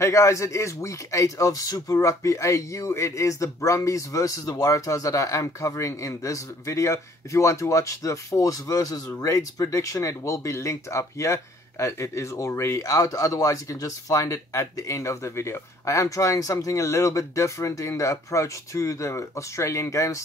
Hey guys, it is week 8 of Super Rugby AU. It is the Brumbies versus the Waratahs that I am covering in this video. If you want to watch the Force versus Reds prediction, it will be linked up here. Uh, it is already out. Otherwise, you can just find it at the end of the video. I am trying something a little bit different in the approach to the Australian games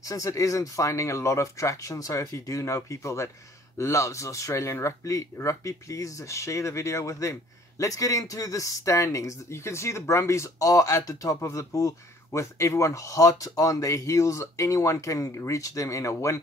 since it isn't finding a lot of traction. So if you do know people that loves Australian rugby, rugby please share the video with them. Let's get into the standings. You can see the Brumbies are at the top of the pool with everyone hot on their heels. Anyone can reach them in a win.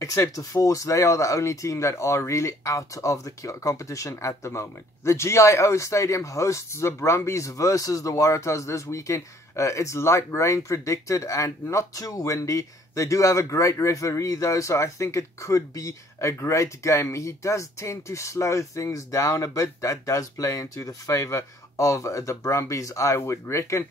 Except the Force, they are the only team that are really out of the competition at the moment. The GIO Stadium hosts the Brumbies versus the Waratahs this weekend. Uh, it's light rain predicted and not too windy. They do have a great referee though, so I think it could be a great game. He does tend to slow things down a bit. That does play into the favour of the Brumbies, I would reckon.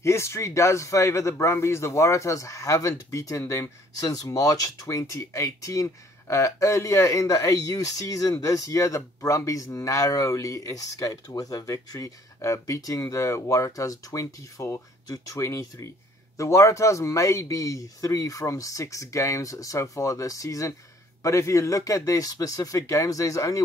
History does favour the Brumbies. The Waratahs haven't beaten them since March 2018. Uh, earlier in the AU season this year, the Brumbies narrowly escaped with a victory, uh, beating the Waratahs 24 to 23. The Waratahs may be three from six games so far this season, but if you look at their specific games, there's only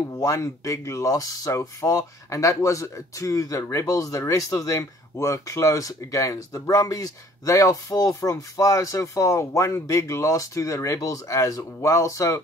one big loss so far, and that was to the Rebels. The rest of them were close games. The Brumbies, they are four from five so far, one big loss to the Rebels as well. So,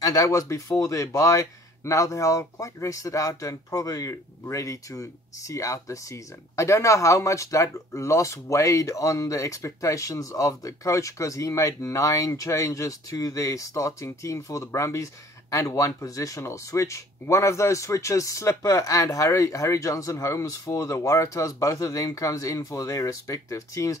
and that was before their bye. Now they are quite rested out and probably ready to see out the season. I don't know how much that loss weighed on the expectations of the coach because he made nine changes to their starting team for the Brumbies and one positional switch. One of those switches, Slipper and Harry Harry Johnson Holmes for the Waratahs, both of them comes in for their respective teams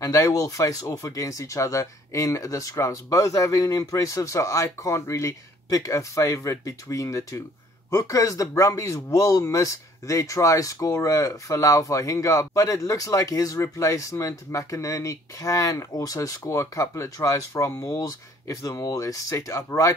and they will face off against each other in the scrums. Both have been impressive, so I can't really pick a favourite between the two. Hookers, the Brumbies will miss their try scorer Folau Fainga'a, but it looks like his replacement McInerney can also score a couple of tries from mauls if the maul is set up right.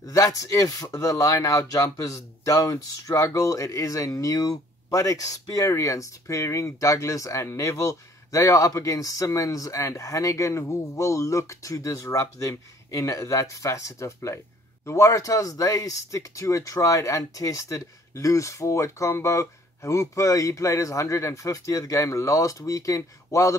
That's if the line out jumpers don't struggle. It is a new but experienced pairing, Douglas and Neville. They are up against Simmons and Hanigan, who will look to disrupt them in that facet of play. The Waratahs, they stick to a tried and tested loose forward combo. Hooper, he played his 150th game last weekend, while the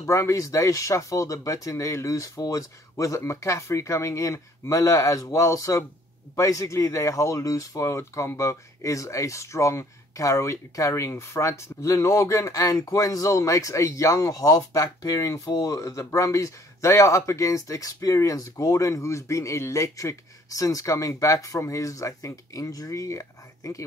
Brumbies, they shuffled a bit in their loose forwards with McCaffrey coming in, Miller as well. So basically, their whole loose forward combo is a strong carry, carrying front. Lonergan and Kuenzle makes a young halfback pairing for the Brumbies. They are up against experienced Gordon, who's been electric since coming back from his, I think, injury. I think he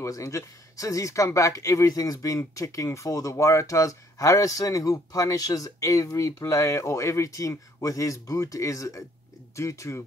was injured. Since he's come back, everything's been ticking for the Waratahs. Harrison, who punishes every player or every team with his boot, is uh, due to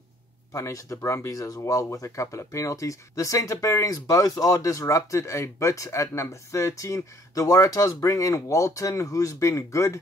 punish the Brumbies as well with a couple of penalties. The centre pairings both are disrupted a bit at number 13. The Waratahs bring in Walton, who's been good.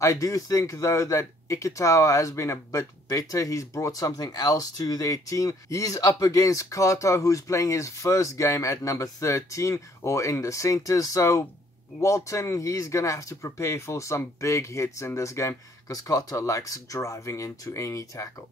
I do think though that Ikitau has been a bit better. He's brought something else to their team. He's up against Carter who's playing his first game at number 13 or in the centres. So Walton, he's going to have to prepare for some big hits in this game because Carter likes driving into any tackle.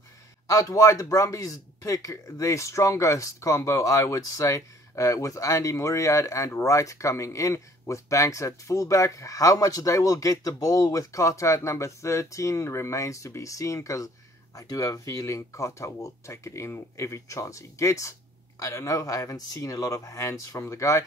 Out wide, the Brumbies pick their strongest combo, I would say uh, with Andy Muirhead and Wright coming in, with Banks at fullback. How much they will get the ball with Carter at number 13 remains to be seen because I do have a feeling Carter will take it in every chance he gets. I don't know, I haven't seen a lot of hands from the guy.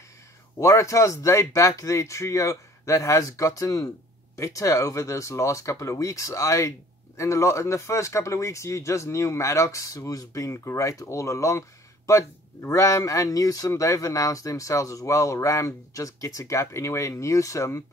Waratahs, they back their trio that has gotten better over this last couple of weeks. I in the in the first couple of weeks you just knew Maddocks who's been great all along but Ramm and Newsome, they've announced themselves as well. Ramm just gets a gap anyway. Newsome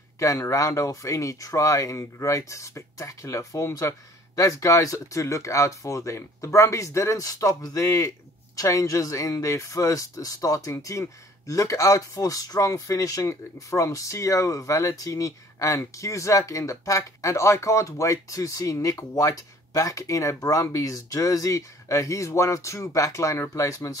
can round off any try in great, spectacular form. So that's guys to look out for them. The Brumbies didn't stop their changes in their first starting team. Look out for strong finishing from Sio, Valetini and Cusack in the pack. And I can't wait to see Nick White back in a Brumbies jersey. Uh, he's one of two backline replacements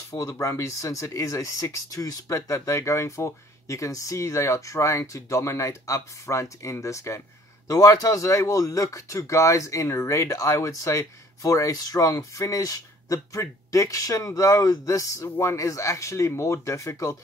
for the Brumbies since it is a 6-2 split that they're going for. You can see they are trying to dominate up front in this game. The Waratahs, they will look to guys in red, I would say, for a strong finish. The prediction, though, this one is actually more difficult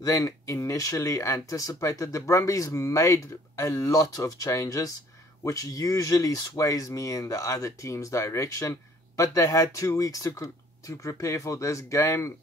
than initially anticipated. The Brumbies made a lot of changes, which usually sways me in the other team's direction. But they had two weeks to to prepare for this game.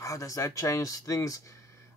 How does that change things?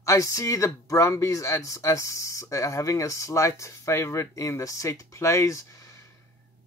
I see the Brumbies as, as uh, having a slight favourite in the set plays.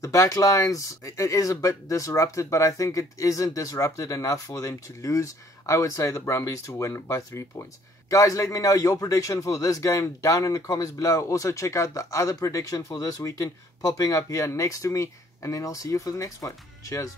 The backlines, it is a bit disrupted, but I think it isn't disrupted enough for them to lose. I would say the Brumbies to win by three points. Guys, let me know your prediction for this game down in the comments below. Also, check out the other prediction for this weekend popping up here next to me. And then I'll see you for the next one. Cheers.